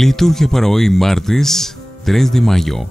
Liturgia para hoy martes 3 de mayo.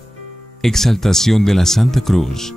Exaltación de la Santa Cruz.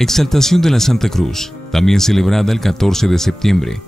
Exaltación de la Santa Cruz, también celebrada el 14 de septiembre.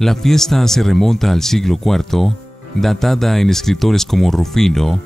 La fiesta se remonta al siglo IV, datada en escritores como Rufino,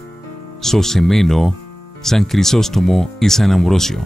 Sosemeno, San Crisóstomo y San Ambrosio,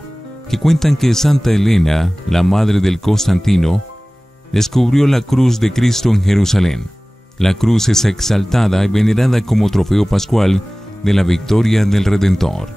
que cuentan que Santa Elena, la madre del Constantino, descubrió la cruz de Cristo en Jerusalén la cruz es exaltada y venerada como trofeo pascual de la victoria del Redentor.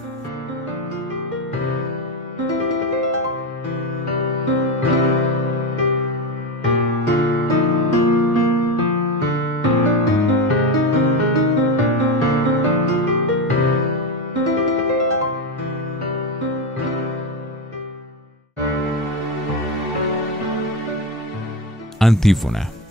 Antífona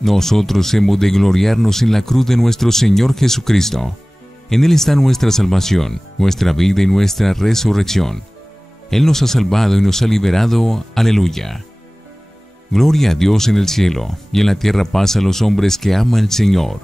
nosotros hemos de gloriarnos en la cruz de nuestro Señor Jesucristo. En Él está nuestra salvación, nuestra vida y nuestra resurrección. Él nos ha salvado y nos ha liberado. Aleluya. Gloria a Dios en el cielo, y en la tierra paz a los hombres que ama el Señor.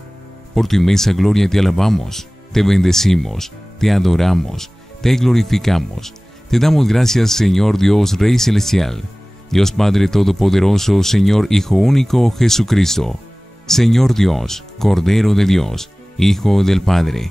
Por tu inmensa gloria te alabamos, te bendecimos, te adoramos, te glorificamos. Te damos gracias, Señor Dios, Rey Celestial Dios Padre Todopoderoso, Señor Hijo único Jesucristo, Señor Dios, Cordero de Dios, Hijo del Padre.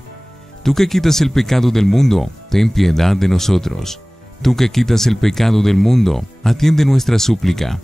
Tú que quitas el pecado del mundo, ten piedad de nosotros. Tú que quitas el pecado del mundo, atiende nuestra súplica.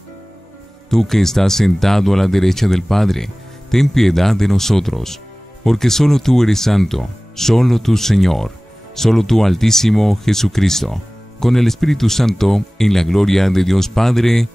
Tú que estás sentado a la derecha del Padre, ten piedad de nosotros, porque solo tú eres santo, solo tú Señor, solo tú Altísimo Jesucristo con el Espíritu Santo, en la gloria de Dios Padre.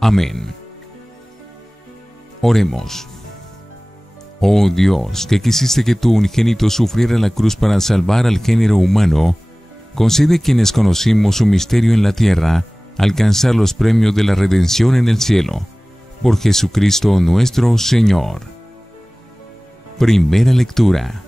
Amén. Oremos. Oh Dios, que quisiste que tu unigénito sufriera la cruz para salvar al género humano, concede quienes conocimos su misterio en la tierra, alcanzar los premios de la redención en el cielo. Por Jesucristo nuestro Señor. Primera lectura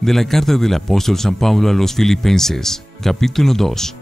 de la carta del apóstol San Pablo a los Filipenses capítulo 2,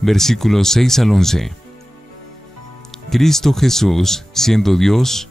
versículos 6 al 11. Cristo Jesús, siendo Dios,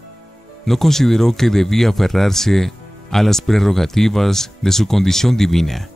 no consideró que debía aferrarse a las prerrogativas de su condición divina,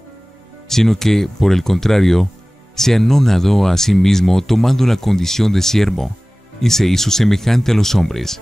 sino que, por el contrario, se anonadó a sí mismo tomando la condición de siervo, y se hizo semejante a los hombres.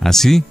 Así,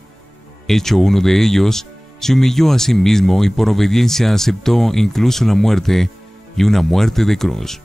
hecho uno de ellos, se humilló a sí mismo y por obediencia aceptó incluso la muerte y una muerte de cruz.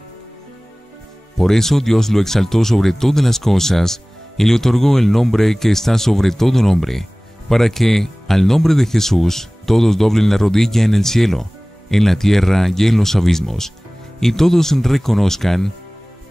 Por eso Dios lo exaltó sobre todas las cosas y le otorgó el nombre que está sobre todo nombre, para que, al nombre de Jesús, todos doblen la rodilla en el cielo, en la tierra y en los abismos, y todos reconozcan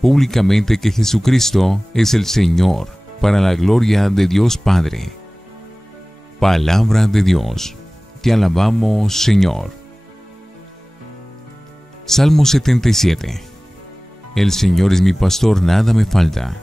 públicamente que Jesucristo es el Señor, para la gloria de Dios Padre. Palabra de Dios. Te alabamos, Señor. Salmo 77 El Señor es mi pastor, nada me falta.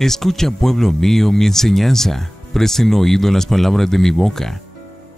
Escucha, pueblo mío, mi enseñanza, presten oído las palabras de mi boca.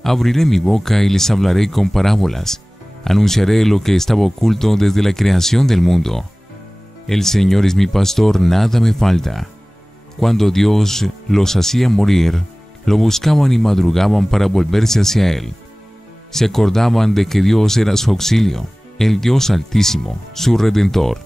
Abriré mi boca y les hablaré con parábolas. Anunciaré lo que estaba oculto desde la creación del mundo. El Señor es mi pastor, nada me falta. Cuando Dios los hacía morir, lo buscaban y madrugaban para volverse hacia Él. Se acordaban de que Dios era su auxilio el Dios Altísimo, su Redentor.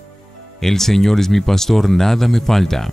El Señor es mi pastor, nada me falta.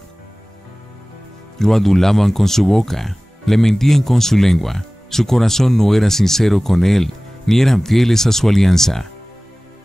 Lo adulaban con su boca, le mentían con su lengua, su corazón no era sincero con él, ni eran fieles a su alianza.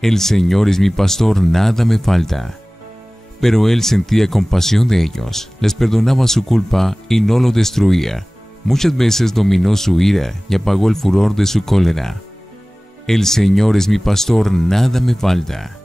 El Señor es mi pastor, nada me falta. Pero él sentía compasión de ellos, les perdonaba su culpa y no lo destruía. Muchas veces dominó su ira y apagó el furor de su cólera. El Señor es mi pastor, nada me falta.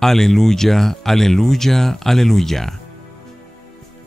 Aleluya, aleluya, aleluya.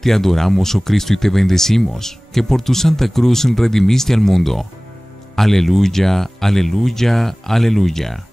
Te adoramos, oh Cristo, y te bendecimos, que por tu santa cruz redimiste al mundo. Aleluya, aleluya, aleluya.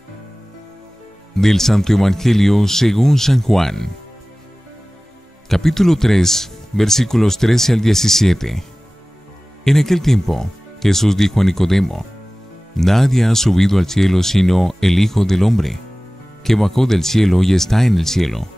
Del Santo Evangelio según San Juan. Capítulo 3, versículos 13 al 17. En aquel tiempo, Jesús dijo a Nicodemo, Nadie ha subido al cielo sino el Hijo del Hombre, que bajó del cielo y está en el cielo.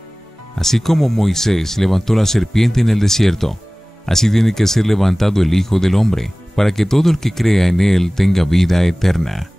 Así como Moisés levantó la serpiente en el desierto, así tiene que ser levantado el Hijo del Hombre, para que todo el que crea en Él tenga vida eterna.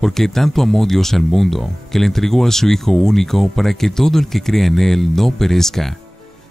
Porque tanto amó Dios al mundo, que le entregó a su Hijo único para que todo el que crea en Él no perezca,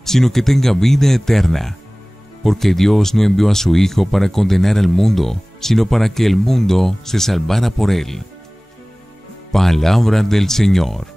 sino que tenga vida eterna. Porque Dios no envió a su Hijo para condenar al mundo, sino para que el mundo se salvara por Él. Palabra del Señor.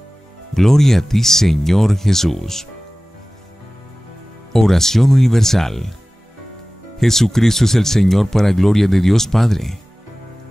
Gloria a ti, Señor Jesús. Oración universal. Jesucristo es el Señor para gloria de Dios Padre.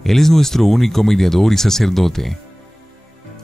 Él es nuestro único mediador y sacerdote.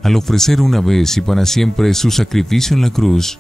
Al ofrecer una vez y para siempre su sacrificio en la cruz,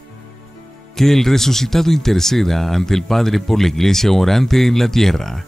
que el resucitado interceda ante el Padre por la iglesia orante en la tierra.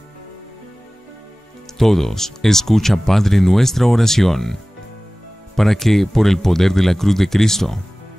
Todos, escucha Padre nuestra oración, para que, por el poder de la cruz de Cristo,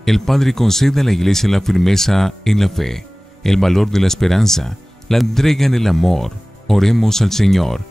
el Padre conceda a la iglesia la firmeza en la fe el valor de la esperanza, la entrega en el amor. Oremos al Señor.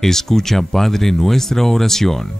Escucha, Padre, nuestra oración,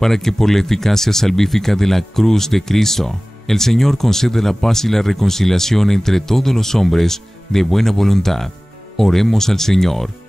para que por la eficacia salvífica de la cruz de Cristo, el Señor conceda la paz y la reconciliación entre todos los hombres de buena voluntad. Oremos al Señor.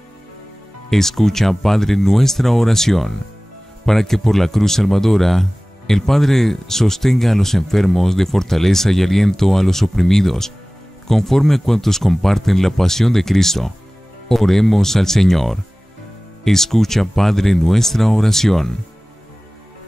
Escucha, Padre, nuestra oración, para que por la cruz salvadora, el Padre sostenga a los enfermos de fortaleza y aliento a los oprimidos, conforme a cuantos comparten la pasión de Cristo. Oremos al Señor. Escucha, Padre, nuestra oración,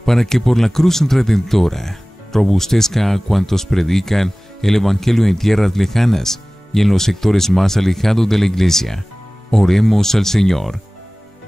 para que por la cruz redentora robustezca a cuantos predican el Evangelio en tierras lejanas y en los sectores más alejados de la Iglesia. Oremos al Señor.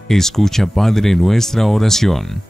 Escucha, Padre, nuestra oración,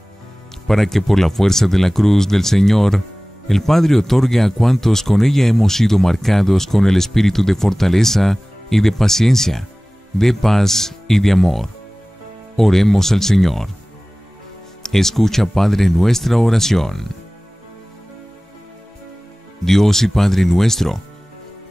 para que por la fuerza de la cruz del Señor el Padre otorgue a cuantos con ella hemos sido marcados con el espíritu de fortaleza y de paciencia, de paz y de amor. Oremos al Señor. Escucha, Padre, nuestra oración. Dios y Padre nuestro,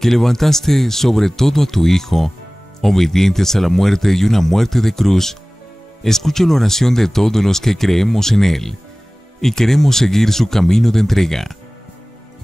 que levantaste sobre todo a tu Hijo, obedientes a la muerte y una muerte de cruz, escucha la oración de todos los que creemos en Él y queremos seguir su camino de entrega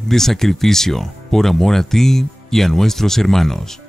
de sacrificio por amor a ti y a nuestros hermanos.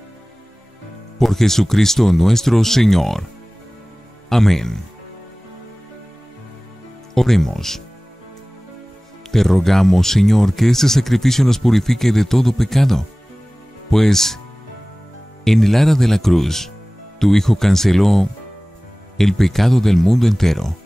Por Jesucristo nuestro Señor. Amén. Oremos. Te rogamos, Señor, que este sacrificio nos purifique de todo pecado, pues en el ara de la cruz, tu Hijo canceló el pecado del mundo entero.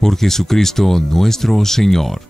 Por Jesucristo nuestro Señor.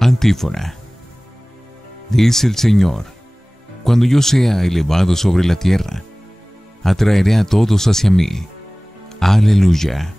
Antífona. Dice el Señor, cuando yo sea elevado sobre la tierra, atraeré a todos hacia mí. Aleluya.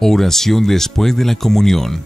Oración después de la comunión.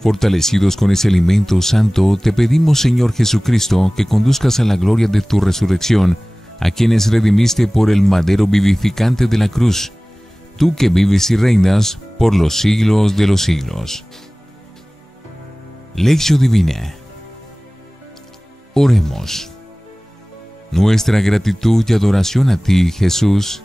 Fortalecidos con ese alimento santo, te pedimos, Señor Jesucristo, que conduzcas a la gloria de tu resurrección a quienes redimiste por el madero vivificante de la cruz, tú que vives y reinas por los siglos de los siglos. Lección Divina. Oremos. Nuestra gratitud y adoración a ti, Jesús,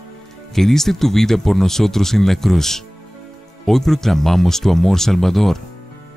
que diste tu vida por nosotros en la cruz. Hoy proclamamos tu amor salvador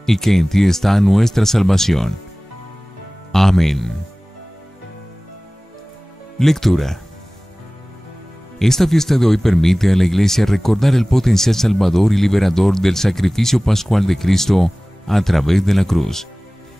y que en ti está nuestra salvación. Amén. Lectura. Esta fiesta de hoy permite a la Iglesia recordar el potencial salvador y liberador del sacrificio pascual de Cristo a través de la cruz,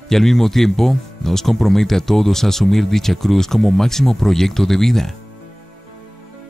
y al mismo tiempo nos compromete a todos a asumir dicha cruz como máximo proyecto de vida.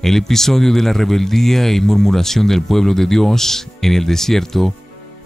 El episodio de la rebeldía y murmuración del pueblo de Dios en el desierto,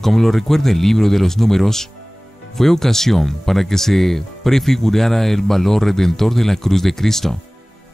como lo recuerda el libro de los números, fue ocasión para que se prefigurara el valor redentor de la cruz de Cristo,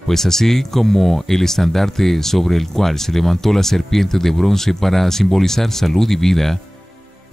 pues así como el estandarte sobre el cual se levantó la serpiente de bronce para simbolizar salud y vida,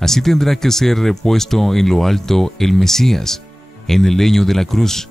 Así tendrá que ser repuesto en lo alto el Mesías, en el leño de la cruz,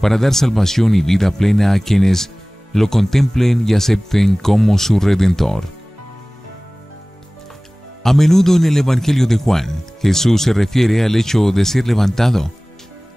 para dar salvación y vida plena a quienes lo contemplen y acepten como su redentor. A menudo en el Evangelio de Juan, Jesús se refiere al hecho de ser levantado.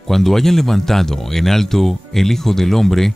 Cuando hayan levantado en alto el Hijo del Hombre,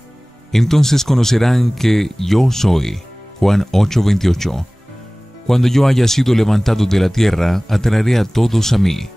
entonces conocerán que yo soy. Juan 8:28 cuando yo haya sido levantado de la tierra, atraeré a todos a mí.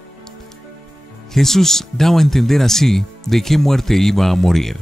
Jesús daba a entender así de qué muerte iba a morir.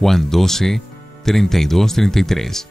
Juan 12, 32, 33.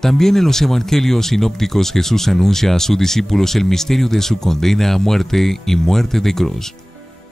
También en los evangelios sinópticos Jesús anuncia a sus discípulos el misterio de su condena a muerte y muerte de cruz.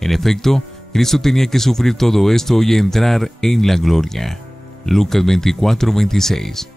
En efecto, Cristo tenía que sufrir todo esto y entrar en la gloria. Lucas 24:26.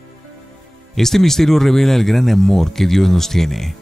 Este misterio revela el gran amor que Dios nos tiene.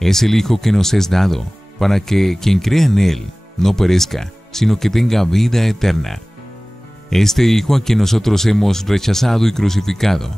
Es el Hijo que nos es dado, para que quien crea en Él no perezca, sino que tenga vida eterna. Este Hijo a quien nosotros hemos rechazado y crucificado,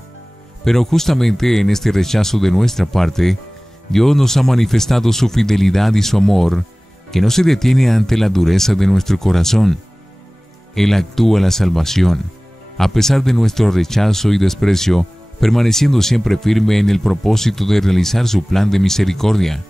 pero justamente en este rechazo de nuestra parte, Dios nos ha manifestado su fidelidad y su amor, que no se detiene ante la dureza de nuestro corazón. Él actúa la salvación, a pesar de nuestro rechazo y desprecio, permaneciendo siempre firme en el propósito de realizar su plan de misericordia.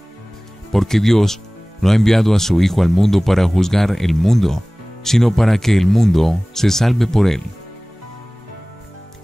Porque Dios no ha enviado a su Hijo al mundo para juzgar el mundo, sino para que el mundo se salve por él.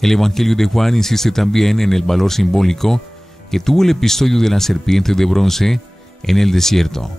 El Evangelio de Juan insiste también en el valor simbólico que tuvo el episodio de la serpiente de bronce en el desierto.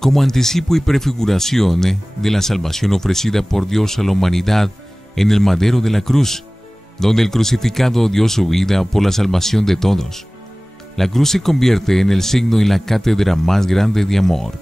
Como anticipo y prefiguración de la salvación ofrecida por Dios a la humanidad en el madero de la cruz, donde el crucificado dio su vida por la salvación de todos. La cruz se convierte en el signo y la cátedra más grande de amor.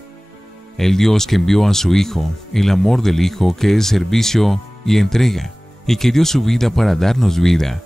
El Dios que envió a su Hijo, el amor del Hijo que es servicio y entrega y que dio su vida para darnos vida.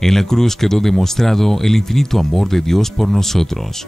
En la cruz quedó demostrado el infinito amor de Dios por nosotros.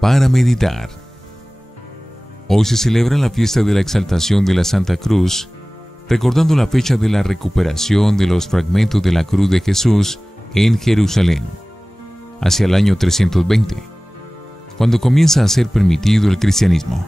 Para meditar. Hoy se celebra la fiesta de la exaltación de la Santa Cruz recordando la fecha de la recuperación de los fragmentos de la cruz de Jesús en Jerusalén, hacia el año 320, cuando comienza a ser permitido el cristianismo.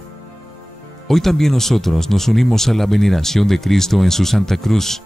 Hoy también nosotros nos unimos a la veneración de Cristo en su Santa Cruz,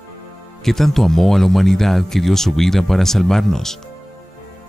que tanto amó a la humanidad que dio su vida para salvarnos.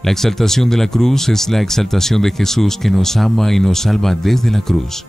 La exaltación de la cruz es la exaltación de Jesús que nos ama y nos salva desde la cruz.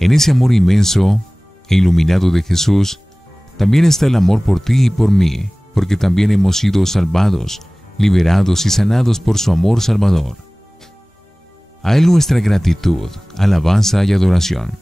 En ese amor inmenso e iluminado de Jesús, también está el amor por ti y por mí, porque también hemos sido salvados, liberados y sanados por su amor salvador. A Él nuestra gratitud, alabanza y adoración.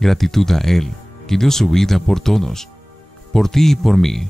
Gratitud a Él, que dio su vida por todos, por ti y por mí.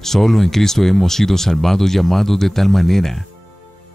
Solo en Cristo hemos sido salvados y amados de tal manera.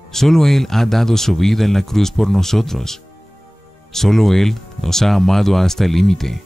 Solo Él ha dado su vida en la cruz por nosotros. Solo Él nos ha amado hasta el límite.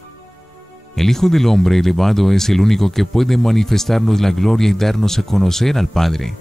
El Hijo del Hombre elevado es el único que puede manifestarnos la gloria y darnos a conocer al Padre.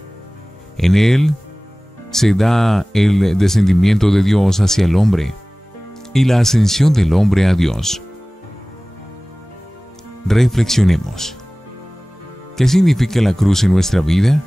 En Él se da el descendimiento de Dios hacia el hombre y la ascensión del hombre a Dios. Reflexionemos. ¿Qué significa la cruz en nuestra vida?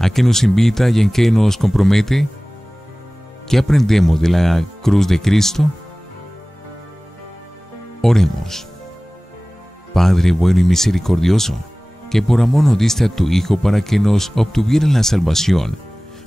¿A qué nos invita y en qué nos compromete? ¿Qué aprendemos de la cruz de Cristo? Oremos. Padre bueno y misericordioso, que por amor nos diste a tu Hijo para que nos obtuviera la salvación,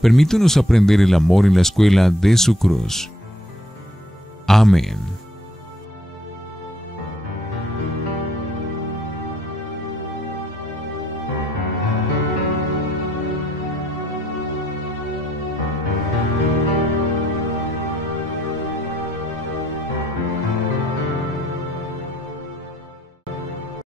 permítanos aprender el amor en la escuela de su cruz. Amén.